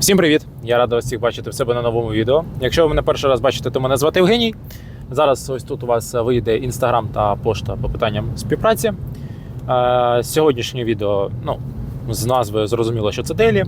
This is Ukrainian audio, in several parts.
Всім привіт! Я радий вас всіх бачити в себе на новому відео. Якщо ви мене перший раз бачите, то мене звати Євгеній. Зараз ось тут у вас вийде інстаграм та пошта по питанням співпраці. Е, Сьогоднішнє відео, ну, з назви зрозуміло, що це делі.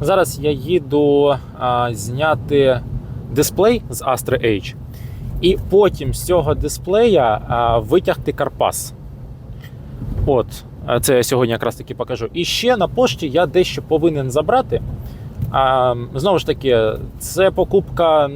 Зараз я їду е, зняти дисплей з Astra H. І потім з цього дисплея е, витягти карпас. От, це я сьогодні якраз таки покажу. І ще на пошті я дещо повинен забрати. А, знову ж таки, це покупка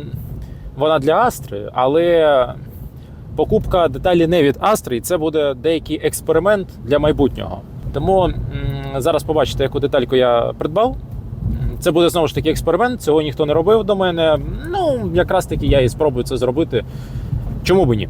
вона для Астри, але покупка деталі не від Астри, і це буде деякий експеримент для майбутнього. Тому зараз побачите, яку детальку я придбав. Це буде знову ж таки експеримент, цього ніхто не робив до мене. Ну, якраз таки я і спробую це зробити. Чому би ні?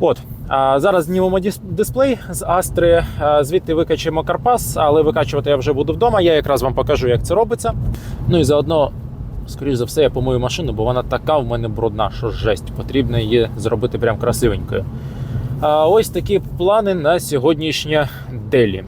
От. Зараз знімемо дисплей з Астри, звідти викачуємо карпас, але викачувати я вже буду вдома. Я якраз вам покажу, як це робиться. Ну і заодно, скоріш за все, я помию машину, бо вона така в мене брудна, що жесть. Потрібно її зробити прям красивенькою. Ось такі плани на сьогоднішнє делі.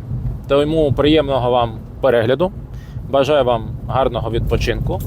Тому приємного вам перегляду. Бажаю вам гарного відпочинку.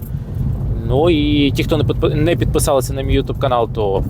Ну і ті, хто не підписалися на мій YouTube канал, то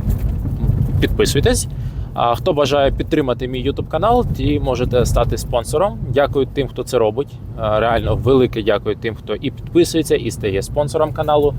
підписуйтесь. А хто бажає підтримати мій YouTube канал, ті можете стати спонсором. Дякую тим, хто це робить. Реально велике дякую тим, хто і підписується, і стає спонсором каналу.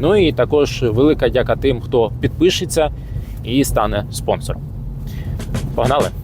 Ну і також велика дяка тим, хто підпишеться і стане спонсором. Погнали!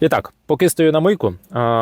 І так, поки стою на мийку,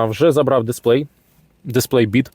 вже забрав дисплей, дисплей біт.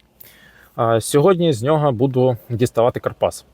Сьогодні з нього буду діставати карпас.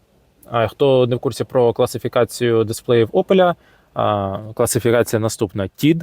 Хто не в курсі про класифікацію дисплеїв Opel, класифікація наступна TID.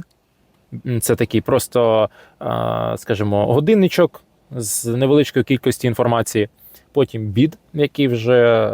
Це такий просто, скажімо, годинничок з невеличкою кількістю інформації. Потім бід, який вже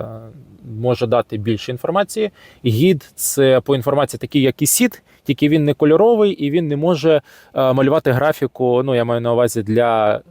може дати більше інформації. Гід це по інформації такий, як і сіт, тільки він не кольоровий і він не може е, малювати графіку. Ну, я маю на увазі для е,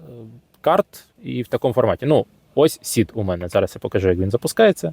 карт і в такому форматі. Ну, ось сіт у мене. Зараз я покажу, як він запускається.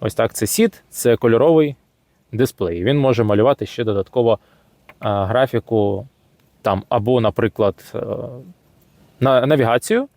Ось так це сіт, це кольоровий дисплей. Він може малювати ще додатково е, графіку там, або, наприклад, на навігацію.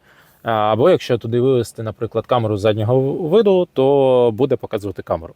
Або якщо туди вивести, наприклад, камеру заднього виду, то буде показувати камеру.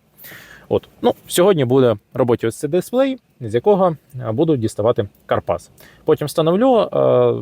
От. Ну, Сьогодні буде роботі ось цей дисплей, з якого а, буду діставати карпас. Потім встановлю, е,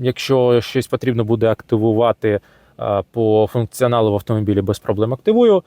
якщо щось потрібно буде активувати е, по функціоналу в автомобілі, без проблем активую.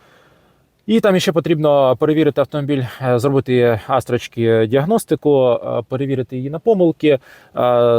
І там ще потрібно перевірити автомобіль, е, зробити астрочки діагностику, е, перевірити її на помилки, е,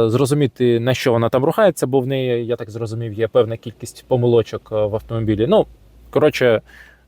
зрозуміти на що вона там рухається, бо в неї, я так зрозумів, є певна кількість помилочок е, в автомобілі. Ну, коротше,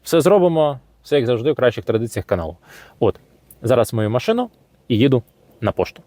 все зробимо, все як завжди, в кращих традиціях каналу. От, зараз мою машину і їду на пошту.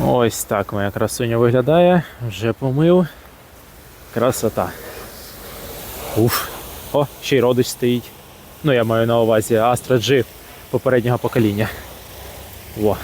Ось так моя красуня виглядає. Вже помив. Красота. Уф. О, ще й родич стоїть. Ну, я маю на увазі Astra G попереднього покоління. О.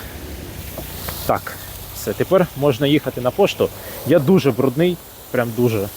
Так, все, тепер можна їхати на пошту. Я дуже брудний, прям дуже.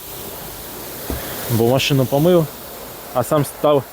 Бо машину помив, а сам став.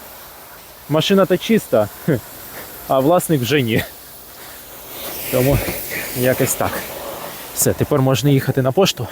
Машина та чиста, а власник вже ні. Тому якось так. Все, тепер можна їхати на пошту.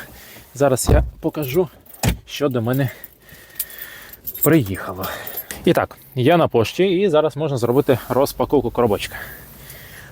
Зараз я покажу, що до мене приїхало. І так, я на пошті, і зараз можна зробити розпаковку коробочка.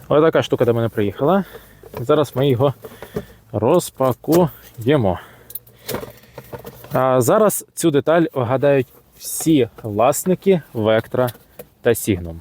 Ось така штука до мене приїхала. Зараз ми його розпакуємо. А зараз цю деталь вгадають всі власники Vectra та Signum.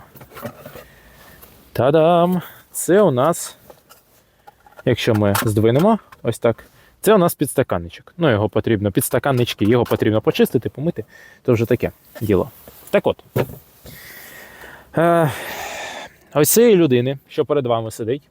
Та-дам! Це у нас, якщо ми здвинемо, ось так. Це у нас підстаканничок. Ну, його потрібно, підстаканнички, його потрібно почистити, помити. Це вже таке діло. Так от. Е, ось цієї людини, що перед вами сидить,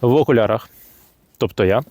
в окулярах, тобто я,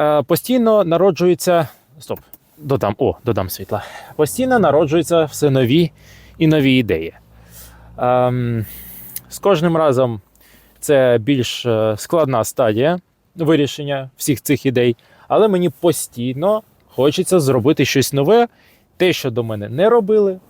е, постійно народжується. Стоп, додам, о, додам світла. Постійно народжуються все нові і нові ідеї. Ем, з кожним разом це більш е, складна стадія вирішення всіх цих ідей, але мені постійно хочеться зробити щось нове те, що до мене не робили.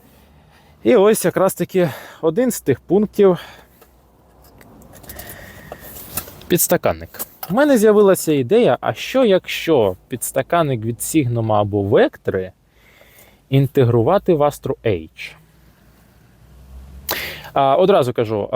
І ось якраз таки один з тих пунктів підстаканник. У мене з'явилася ідея: а що якщо підстаканник від Signum або Vectre інтегрувати в Astro H? Одразу кажу,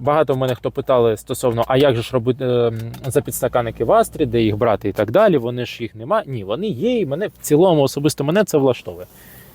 багато в мене хто питали стосовно, а як же ж робити е, за підстаканники в Астрі, де їх брати і так далі. Вони ж їх нема. Ні, вони є, і мене в цілому особисто мене це влаштовує.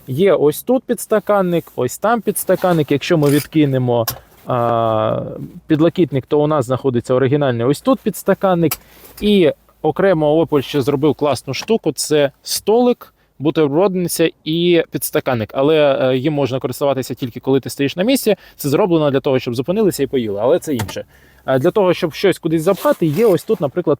Є ось тут підстаканник, ось там підстаканник. Якщо ми відкинемо а, підлокітник, то у нас знаходиться оригінальний ось тут підстаканник. І окремо Opel ще зробив класну штуку: це столик, бутербродниця і підстаканник. Але е, їм можна користуватися тільки коли ти стоїш на місці. Це зроблено для того, щоб зупинилися і поїли, але це інше. Для того, щоб щось кудись запхати, є ось тут, наприклад,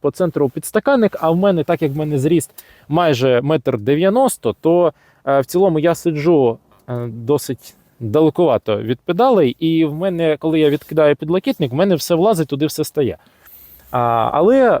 по центру підстаканник. А в мене, так як в мене зріст майже метр дев'яносто, то е, в цілому я сиджу е, досить далекувато від педалей, і в мене, коли я відкидаю підлокітник, в мене все влазить, туди все стає. Але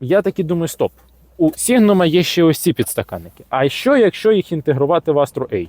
я таки думаю, стоп. У Signum є ще ось ці підстаканники. А що, якщо їх інтегрувати в Astro H?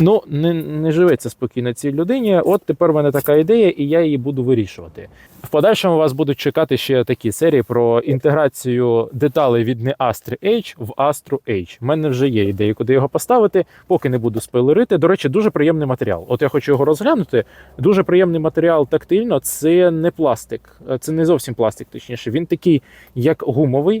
Ну, не, не живеться спокійно цій людині. От тепер в мене така ідея, і я її буду вирішувати. В подальшому вас будуть чекати ще такі серії про інтеграцію деталей від не Astro H в Astro H. У мене вже є ідеї, куди його поставити, поки не буду спойлерити. До речі, дуже приємний матеріал. От я хочу його розглянути. Дуже приємний матеріал тактильно. Це не пластик, це не зовсім пластик, точніше. Він такий, як гумовий.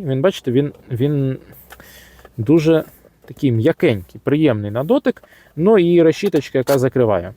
Він, бачите, він, він дуже такий м'якенький, приємний на дотик. Ну і решіточка, яка закриває.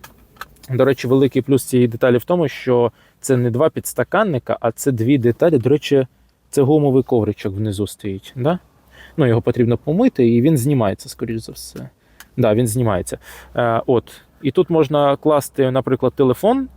До речі, великий плюс цієї деталі в тому, що це не два підстаканника, а це дві деталі. До речі, це гумовий ковричок внизу стоїть. Да? Ну, Його потрібно помити, і він знімається, скоріш за все. Да, він знімається. Е, от. І тут можна класти, наприклад, телефон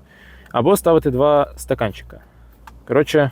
або ставити два стаканчика. Коротше,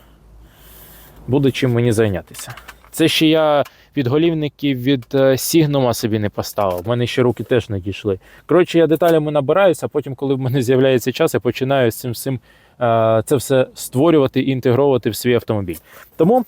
буде чим мені зайнятися. Це ще я підголівників від е, Signum собі не поставив. У мене ще руки теж не дійшли. Коротше, я деталями набираюся, а потім, коли в мене з'являється час, я починаю з цим всім е, це все створювати і інтегровувати в свій автомобіль. Тому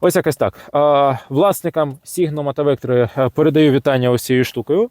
ось якось так. Е, Власникам Signum та е, передаю вітання ось цією штукою.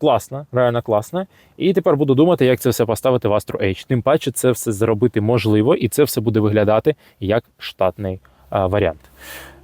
Класно, реально класно. І тепер буду думати, як це все поставити в Astro H. Тим паче, це все зробити можливо, і це все буде виглядати як штатний варіант.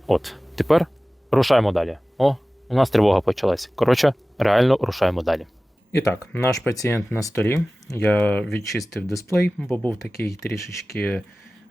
От, тепер рушаємо далі. О, у нас тривога почалась. Коротше, реально рушаємо далі. І так, наш пацієнт на столі. Я відчистив дисплей, бо був такий трішечки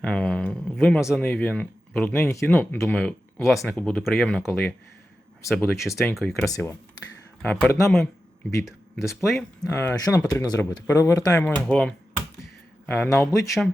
е, вимазаний він, брудненький. Ну, думаю, власнику буде приємно, коли все буде чистенько і красиво. А перед нами біт дисплей. А, Що нам потрібно зробити? Перевертаємо його а, на обличчя.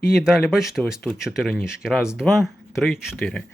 І далі, бачите, ось тут чотири ніжки. Раз, два, три, чотири.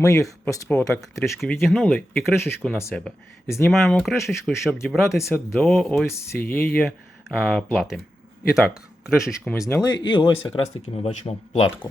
Ми їх поступово так трішки відігнули і кришечку на себе. Знімаємо кришечку, щоб дібратися до ось цієї а, плати. І так, кришечку ми зняли, і ось якраз таки ми бачимо платку.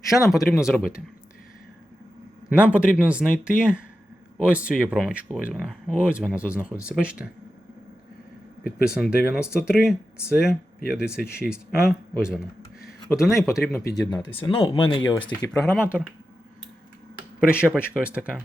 Що нам потрібно зробити? Нам потрібно знайти ось цю промочку. Ось вона. Ось вона тут знаходиться. Бачите? Підписано 93, це 56А. Ось вона. От до неї потрібно під'єднатися. Ну, в мене є ось такий програматор. Прищепочка ось така.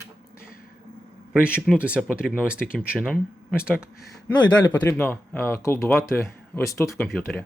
Прищепнутися потрібно ось таким чином. Ось так. Ну і далі потрібно колдувати ось тут в комп'ютері.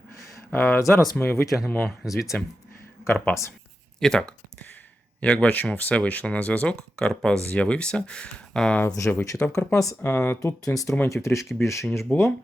Зараз ми витягнемо звідси Карпас. І так, як бачимо, все вийшло на зв'язок. Карпас з'явився. Вже вичитав Карпас. Тут інструментів трішки більше, ніж було.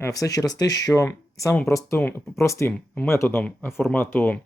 Все через те, що самим простим, простим методом формату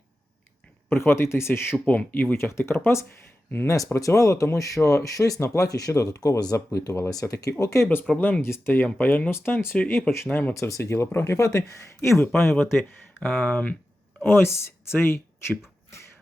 прихватитися щупом і витягти Карпас не спрацювало, тому що щось на платі ще додатково запитувалося. Такі, окей, без проблем, дістаємо паяльну станцію і починаємо це все діло прогрівати і випаювати е, ось цей чіп.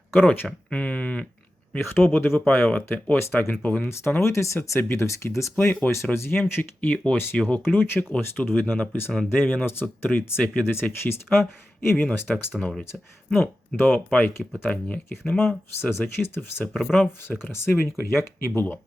Коротше, м, хто буде випаювати, ось так він повинен встановитися. Це бідовський дисплей, ось роз'ємчик і ось його ключик. Ось тут видно написано 93C56A, і він ось так встановлюється. Ну, до пайки питань ніяких нема, все зачистив, все прибрав, все красивенько, як і було.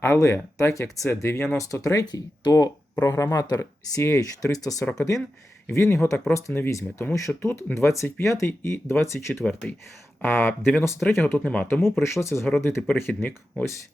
Але так як це 93-й, то програматор CH341 він його так просто не візьме, тому що тут 25 і 24. А 93-го тут нема. Тому прийшлося згородити перехідник. Ось.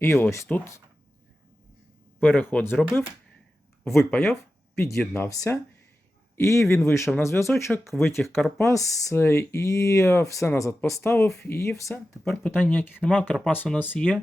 І ось тут переход зробив, випаяв, під'єднався. І він вийшов на зв'язочок, витяг Карпас е, і все назад поставив, і все. Тепер питань ніяких немає. Карпас у нас є.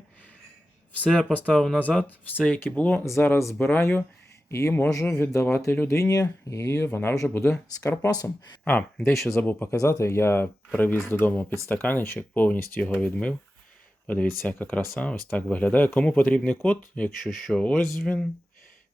Все поставив назад, все, яке було. Зараз збираю і можу віддавати людині, і вона вже буде з Карпасом. А, дещо забув показати. Я привіз додому підстаканничок, повністю його відмив. Подивіться, яка краса. Ось так виглядає. Кому потрібний код, якщо що, ось він.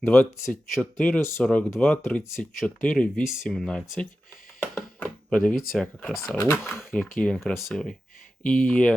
24, 42, 34, 18. Подивіться, яка краса. Ух, який він красивий. І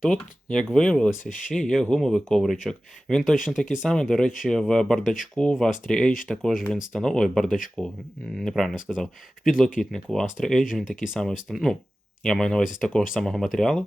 тут, як виявилося, ще є гумовий ковричок. Він точно такий самий, до речі, в бардачку в Astri H також він встановлений. Ой, бардачку, неправильно сказав. В підлокітнику Astri H він такий самий встановлений. Ну, я маю на увазі з такого ж самого матеріалу.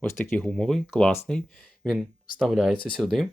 Ось такий гумовий, класний. Він вставляється сюди.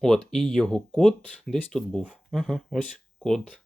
От, і його код десь тут був. Ага, ось код.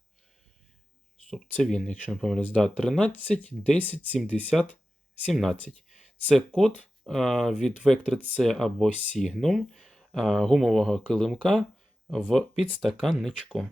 Це він, якщо не помиляюсь. Да, 13 10 70 17. Це код від Vector C або Signum гумового килимка в підстаканничку.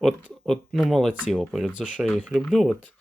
От, от ну, молодці Opel, за що я їх люблю. От,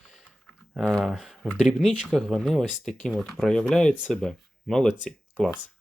а, в дрібничках вони ось таким от проявляють себе. Молодці, клас.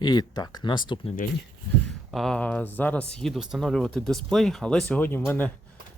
І так, наступний день. А, зараз їду встановлювати дисплей, але сьогодні в мене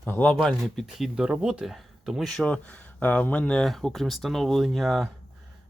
глобальний підхід до роботи, тому що в мене, окрім встановлення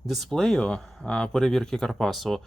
дисплею перевірки Карпасу,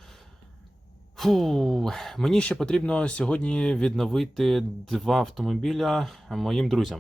фу, мені ще потрібно сьогодні відновити два автомобіля моїм друзям.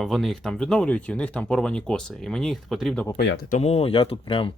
Вони їх там відновлюють, і у них там порвані коси, і мені їх потрібно попаяти. Тому я тут прям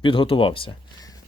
підготувався.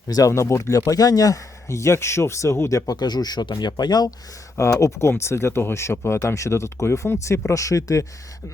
Взяв набор для паяння. Якщо все гуде, покажу, що там я паяв. Обком це для того, щоб е, там ще додаткові функції прошити.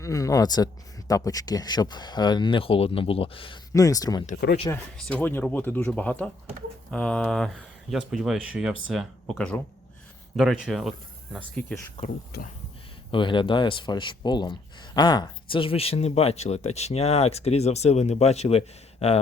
Ну, а це тапочки, щоб е, не холодно було. Ну, інструменти. Коротше, сьогодні роботи дуже багато. Я сподіваюся, що я все покажу. До речі, от наскільки ж круто виглядає з фальшполом. А, це ж ви ще не бачили. Точняк, скоріше за все, ви не бачили е,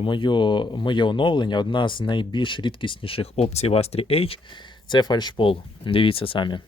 моє, моє оновлення. Одна з найбільш рідкісніших опцій в Astri H це фальшпол. Дивіться самі.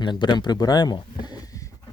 Як беремо, прибираємо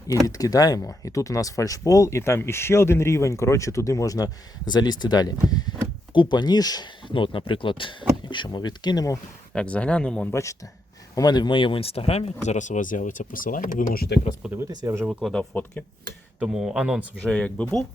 і відкидаємо. І тут у нас фальшпол, і там іще один рівень. Коротше, туди можна залізти далі. Купа ніж. Ну, от, наприклад, якщо ми відкинемо, так, заглянемо, он, бачите. У мене в моєму інстаграмі зараз у вас з'явиться посилання. Ви можете якраз подивитися, я вже викладав фотки. Тому анонс вже якби був.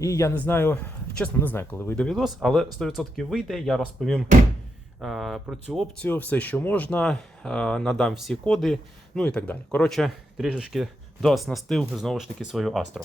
І я не знаю, чесно, не знаю, коли вийде відос, але 100% вийде. Я розповім е, про цю опцію, все, що можна, е, надам всі коди, ну і так далі. Коротше, трішечки дооснастив знову ж таки свою Астро.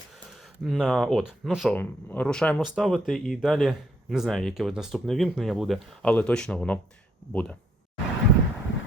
От, ну що, рушаємо ставити і далі не знаю, яке наступне вімкнення буде, але точно воно буде.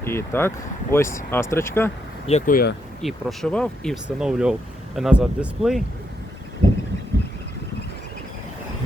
І так, ось астрочка, яку я і прошивав, і встановлював назад дисплей.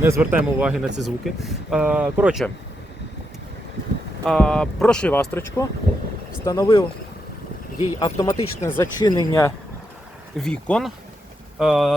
Не звертаємо уваги на ці звуки. Коротше, прошив астрочку, встановив їй автоматичне зачинення вікон.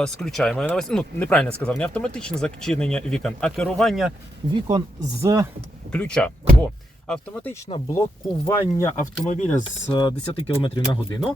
З ключа, я на ну, неправильно сказав, не автоматичне зачинення вікон, а керування вікон з ключа. Бо автоматичне блокування автомобіля з е, 10 км на годину.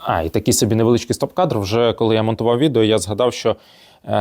А, і такий собі невеличкий стоп-кадр. Вже коли я монтував відео, я згадав, що е,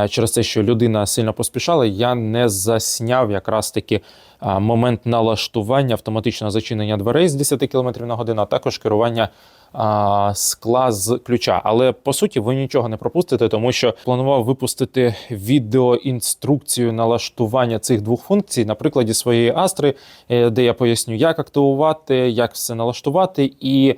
через те, що людина сильно поспішала, я не засняв якраз таки е, момент налаштування автоматичного зачинення дверей з 10 км на годину, а також керування а, скла з ключа. Але по суті, ви нічого не пропустите, тому що планував випустити відеоінструкцію налаштування цих двох функцій на прикладі своєї астри, е, де я поясню, як активувати, як все налаштувати і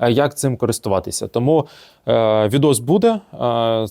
е, як цим користуватися. Тому е, відос буде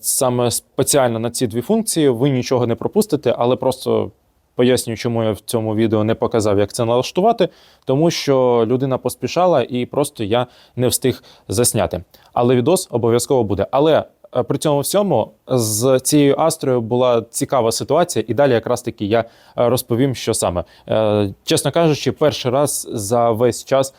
саме спеціально на ці дві функції. Ви нічого не пропустите, але просто. Пояснюю, чому я в цьому відео не показав, як це налаштувати, тому що людина поспішала і просто я не встиг засняти. Але відос обов'язково буде. Але е, при цьому всьому з цією астрою була цікава ситуація, і далі якраз таки я е, розповім, що саме. Е, Чесно кажучи, перший раз за весь час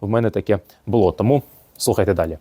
в мене таке було. Тому слухайте далі.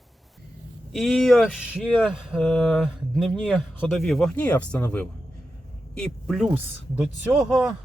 І ще е, дневні ходові вогні я встановив. І плюс до цього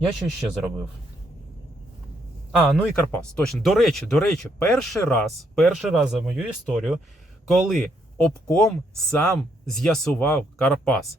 я що ще зробив? А, ну і Карпас. Точно. До речі, до речі, перший раз, перший раз за мою історію, коли обком сам з'ясував Карпас.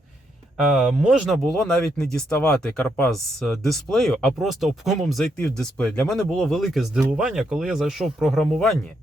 Е, можна було навіть не діставати Карпас з дисплею, а просто обкомом зайти в дисплей. Для мене було велике здивування, коли я зайшов в програмування,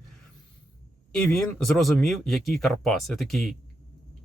і він зрозумів, який Карпас. Я такий,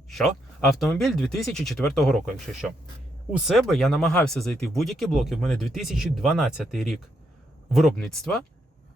що? Автомобіль 2004 року, якщо що. У себе я намагався зайти в будь-які блоки. В мене 2012 рік виробництва.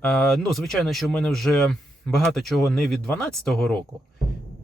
А, ну, звичайно, що в мене вже багато чого не від 12 року.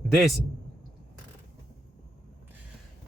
Десь.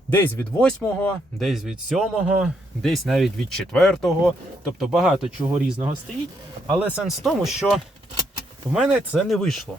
Десь від 8-го, десь від 7-го, десь навіть від 4-го. Тобто багато чого різного стоїть. Але сенс в тому, що в мене це не вийшло.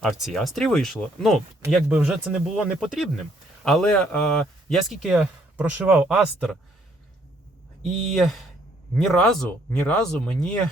А в цій Астрі вийшло. Ну, якби вже це не було не потрібним. Але е, я скільки прошивав Астр, і ні разу, ні разу мені е,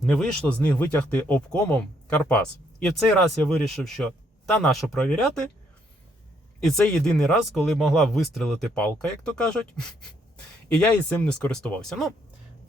не вийшло з них витягти обкомом Карпас. І в цей раз я вирішив, що та нащо провіряти. І це єдиний раз, коли могла вистрелити палка, як то кажуть. І я із цим не скористувався. Ну,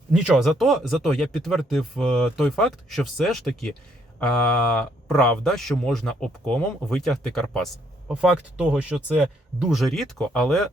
нічого, зато, зато я підтвердив е, той факт, що все ж таки а, правда, що можна обкомом витягти Карпас. Факт того, що це дуже рідко, але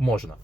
можна.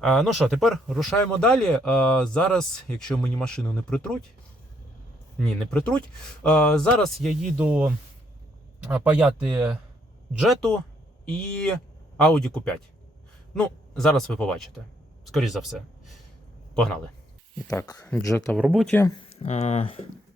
А, ну що, тепер рушаємо далі. А, зараз, якщо мені машину не притруть, ні, не притруть. А, зараз я їду паяти джету і Audi Q5. Ну, зараз ви побачите. Скоріше за все. Погнали. І так, джета в роботі.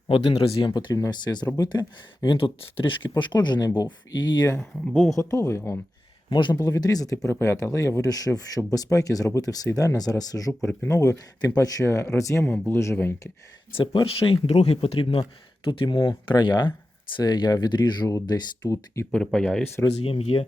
Один роз'єм потрібно це зробити. Він тут трішки пошкоджений був і був готовий. Он. Можна було відрізати і перепаяти, але я вирішив, щоб безпеки зробити все ідеально. Зараз сижу, перепіновую, тим паче роз'єми були живенькі. Це перший, другий потрібно тут йому края. Це я відріжу десь тут і перепаяюсь, роз'єм є.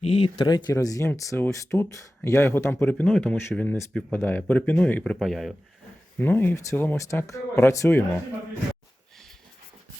І третій роз'єм це ось тут. Я його там перепіную, тому що він не співпадає. Перепіную і припаяю. Ну і в цілому ось так працюємо.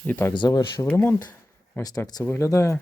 І так, завершив ремонт. Ось так це виглядає.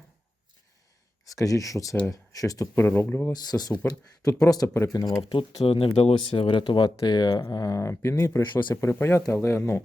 Скажіть, що це щось тут перероблювалось, все супер. Тут просто перепінував. Тут е, не вдалося врятувати е, піни, прийшлося перепаяти, але ну,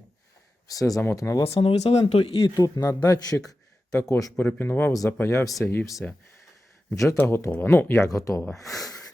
все замотано ласановою ізолентою. І тут на датчик також перепінував, запаявся і все. Джета готова. Ну, як готова?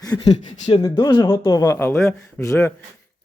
Ще не дуже готова, але вже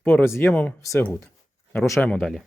по роз'ємам все гуд. Рушаємо далі.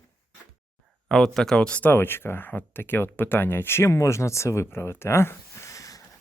А от така от вставочка, от таке от питання. Чим можна це виправити, а?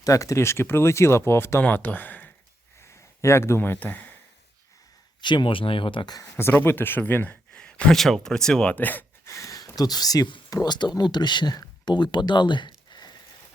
Так трішки прилетіла по автомату. Як думаєте? Чим можна його так зробити, щоб він почав працювати? Тут всі просто внутрішньо повипадали.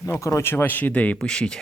Ну, коротше, ваші ідеї пишіть.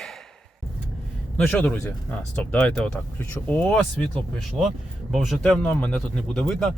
Ну що, друзі? А, стоп, давайте отак включу. О, світло пішло, бо вже темно, мене тут не буде видно.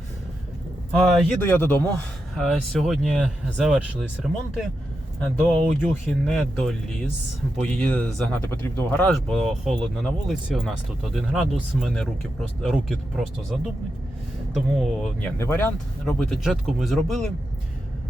А, їду я додому. А, сьогодні завершились ремонти. До аудюхи не доліз, бо її загнати потрібно в гараж, бо холодно на вулиці. У нас тут 1 градус, мене руки просто руки просто задубнуть. Тому ні, не варіант робити джетку ми зробили.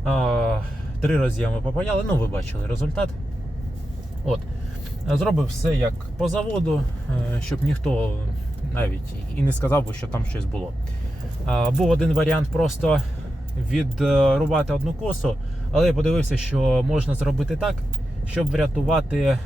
А, три рази ми попаяли, ну ви бачили результат. От. Зробив все як по заводу, е, щоб ніхто навіть і не сказав би, що там щось було. А, Був один варіант просто відрубати одну косу, але я подивився, що можна зробити так, щоб врятувати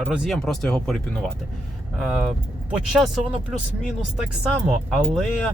роз'єм, просто його перепінувати. А, По часу воно плюс-мінус так само, але,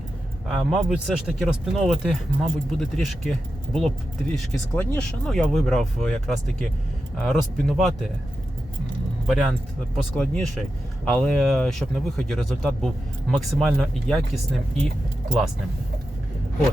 мабуть, все ж таки розпіновувати, мабуть, буде трішки, було б трішки складніше. Ну, я вибрав якраз таки розпінувати. Варіант поскладніший, але щоб на виході результат був максимально якісним і класним. От.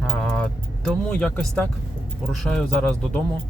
А, тому якось так. Порушаю зараз додому.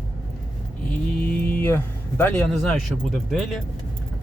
І далі я не знаю, що буде в делі.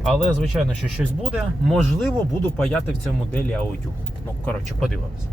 Але, звичайно, що щось буде. Можливо, буду паяти в цьому делі аудю. Ну, коротше, подивимось.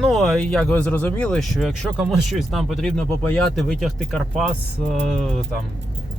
Ну, як ви зрозуміли, що якщо комусь щось там потрібно попаяти, витягти Карпас, е, там,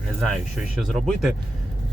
не знаю, що ще зробити,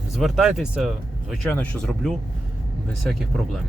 звертайтеся, звичайно, що зроблю без всяких проблем.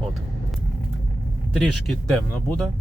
От. Трішки темно буде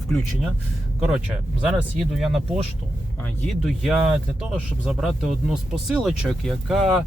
включення. Коротше, зараз їду я на пошту. Їду я для того, щоб забрати одну з посилочок, яка,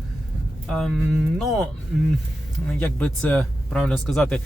ем, ну, як би це правильно сказати,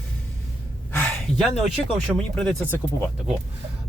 я не очікував, що мені прийдеться це купувати. Бо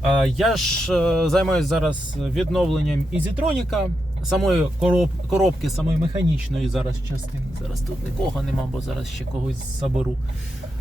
е, я ж е, займаюся зараз відновленням ізітроніка, самої короб, коробки, самої механічної зараз частини. Зараз тут нікого нема, бо зараз ще когось заберу.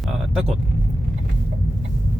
Е, так от.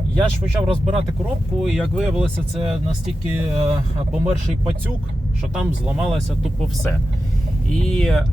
Я ж почав розбирати коробку, і як виявилося, це настільки е, померший пацюк, що там зламалося тупо все. І е,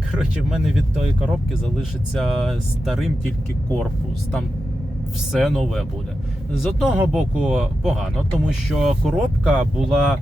коротше, в мене від тої коробки залишиться старим тільки корпус. Там все нове буде. З одного боку, погано, тому що коробка була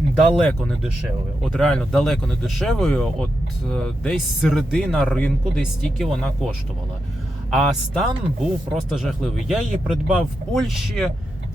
далеко не дешевою. От реально далеко не дешевою. От е, десь середина ринку, десь стільки вона коштувала. А стан був просто жахливий. Я її придбав в Польщі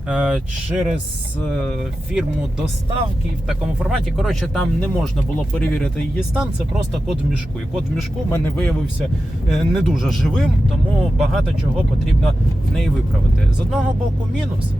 е, через е, фірму доставки в такому форматі. Коротше, там не можна було перевірити її стан. Це просто код в мішку. І код в мішку в мене виявився е, не дуже живим, тому багато чого потрібно в неї виправити. З одного боку, мінус,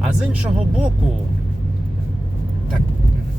а з іншого боку, так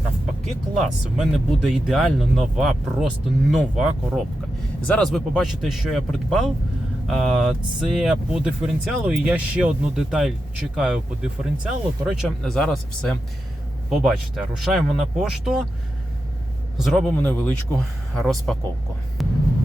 навпаки, клас. У мене буде ідеально нова, просто нова коробка. Зараз ви побачите, що я придбав. Це по диференціалу, і я ще одну деталь чекаю по диференціалу. Коротше, зараз все побачите. Рушаємо на пошту, зробимо невеличку розпаковку.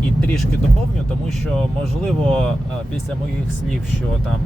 І трішки доповню, тому що, можливо, після моїх слів, що там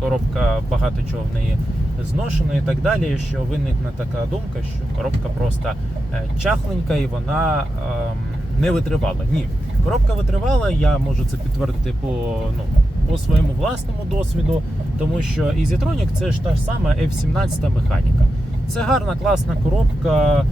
коробка багато чого в неї зношена і так далі, що виникне така думка, що коробка просто е, чахленька і вона ем, не витривала. Ні, коробка витривала, я можу це підтвердити по, ну, по своєму власному досвіду, тому що EasyTronic це ж та ж сама F17 механіка. Це гарна, класна коробка.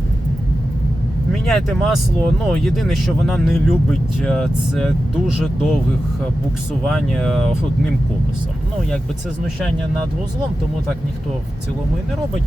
Міняйте масло. Ну, єдине, що вона не любить, е, це дуже довгих буксування одним колесом. Ну, якби це знущання над вузлом, тому так ніхто в цілому і не робить.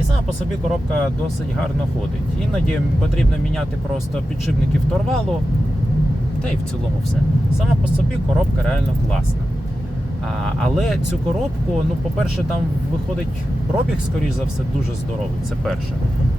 І сама по собі коробка досить гарно ходить. Іноді потрібно міняти просто підшипники вторвалу, та й в цілому все. Сама по собі коробка реально класна. А, але цю коробку, ну, по-перше, там виходить пробіг, скоріш за все, дуже здоровий. Це перше.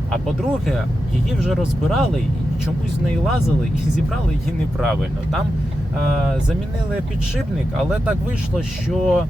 А по-друге, її вже розбирали і чомусь з неї лазили і зібрали її неправильно. Там е, замінили підшипник, але так вийшло, що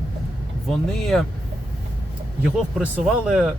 вони його впресували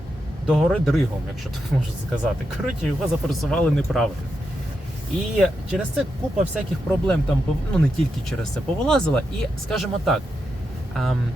догори дригом, якщо так можна сказати. Коротше, його запресували неправильно. І через це купа всяких проблем там, ну не тільки через це повилазила. І скажімо так, ем,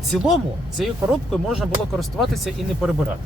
в цілому цією коробкою можна було користуватися і не перебирати.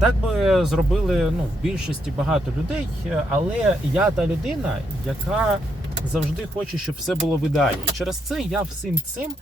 Так би зробили ну, в більшості багато людей, але я та людина, яка завжди хоче, щоб все було в ідеалі. Через це я всім цим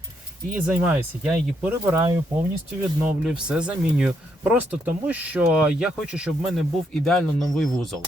і займаюся. Я її перебираю, повністю відновлюю, все замінюю. Просто тому, що я хочу, щоб в мене був ідеально новий вузол.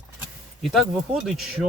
І так виходить, що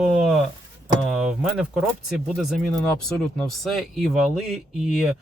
е, в мене в коробці буде замінено абсолютно все: і вали, і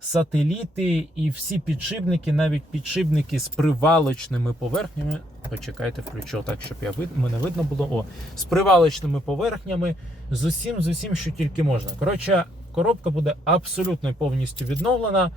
сателіти, і всі підшипники, навіть підшипники з привалочними поверхнями. Почекайте, включу так, щоб я вид... мене видно було. О, з привалочними поверхнями, з усім, з усім, що тільки можна. Коротше, коробка буде абсолютно повністю відновлена.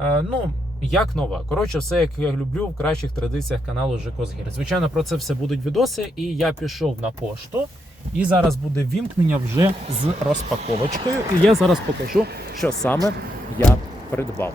Е, ну, як нова. Коротше, все як я люблю в кращих традиціях каналу Жекозгір. Звичайно, про це все будуть відоси, і я пішов на пошту. І зараз буде вімкнення вже з розпаковочкою. І я зараз покажу, що саме я придбав.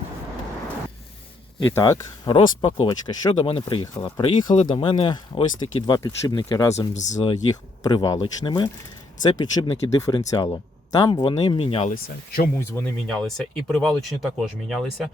І так, розпаковочка. Що до мене приїхала? Приїхали до мене ось такі два підшипники разом з їх привалочними. Це підшипники диференціалу. Там вони мінялися. Чомусь вони мінялися, і привалочні також мінялися.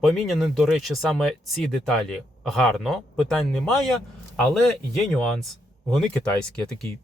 Поміняні, до речі, саме ці деталі гарно, питань немає, але є нюанс. Вони китайські. Я такий.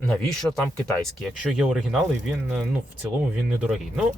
Навіщо там китайські? Якщо є оригінал, і він е, ну, в цілому він недорогий. Ну,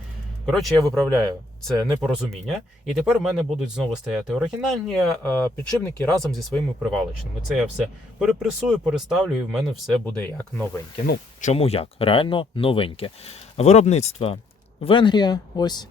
коротше, я виправляю це непорозуміння. І тепер в мене будуть знову стояти оригінальні е, підшипники разом зі своїми привалочними. Це я все перепресую, переставлю, і в мене все буде як новеньке. Ну, чому як? Реально новеньке. Виробництво Венгрія, ось.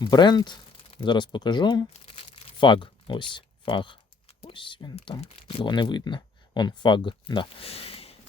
Бренд. Зараз покажу. Фаг. Ось. Фаг. Ось він там. Його не видно. Он фаг. Да.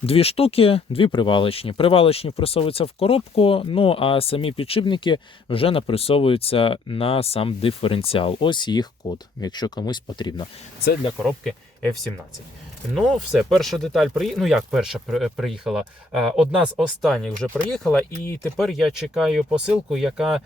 Дві штуки, дві привалочні. Привалочні впресовуються в коробку, ну а самі підшипники вже напресовуються на сам диференціал. Ось їх код, якщо комусь потрібно. Це для коробки F17. Ну, все, перша деталь при... Ну як перша приїхала? Одна з останніх вже приїхала, і тепер я чекаю посилку, яка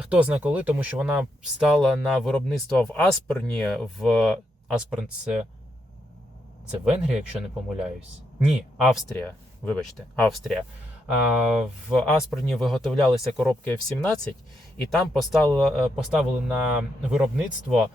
хто зна коли, тому що вона стала на виробництво в Асперні. В Асперн це. Це Венгрія, якщо не помиляюсь. Ні, Австрія. Вибачте, Австрія. В Асперні виготовлялися коробки F-17, і там поставили, е, поставили на виробництво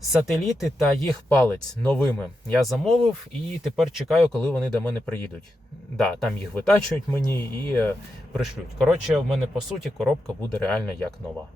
сателіти та їх палець новими. Я замовив і тепер чекаю, коли вони до мене приїдуть. Да, там їх витачують мені і е, пришлють. Коротше, в мене по суті коробка буде реально як нова.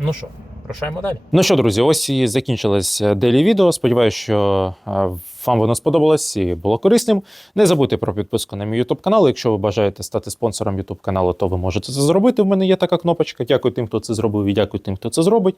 Ну що, рушаємо далі. Ну що, друзі, ось і закінчилось дейлі відео. Сподіваюся, що е, вам воно сподобалось і було корисним. Не забудьте про підписку на мій YouTube канал. Якщо ви бажаєте стати спонсором YouTube каналу, то ви можете це зробити. В мене є така кнопочка. Дякую тим, хто це зробив, і дякую тим, хто це зробить.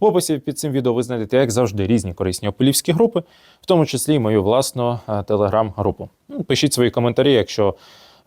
В описі під цим відео ви знайдете, як завжди, різні корисні опилівські групи, в тому числі і мою власну телеграм-групу. Ну, Пишіть свої коментарі, якщо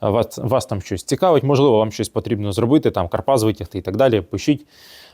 вас, вас там щось цікавить, можливо, вам щось потрібно зробити, там Карпаз витягти і так далі. Пишіть.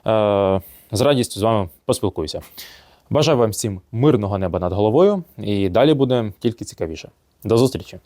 Е, З радістю з вами поспілкуюся. Бажаю вам всім мирного неба над головою, і далі буде тільки цікавіше. До зустрічі!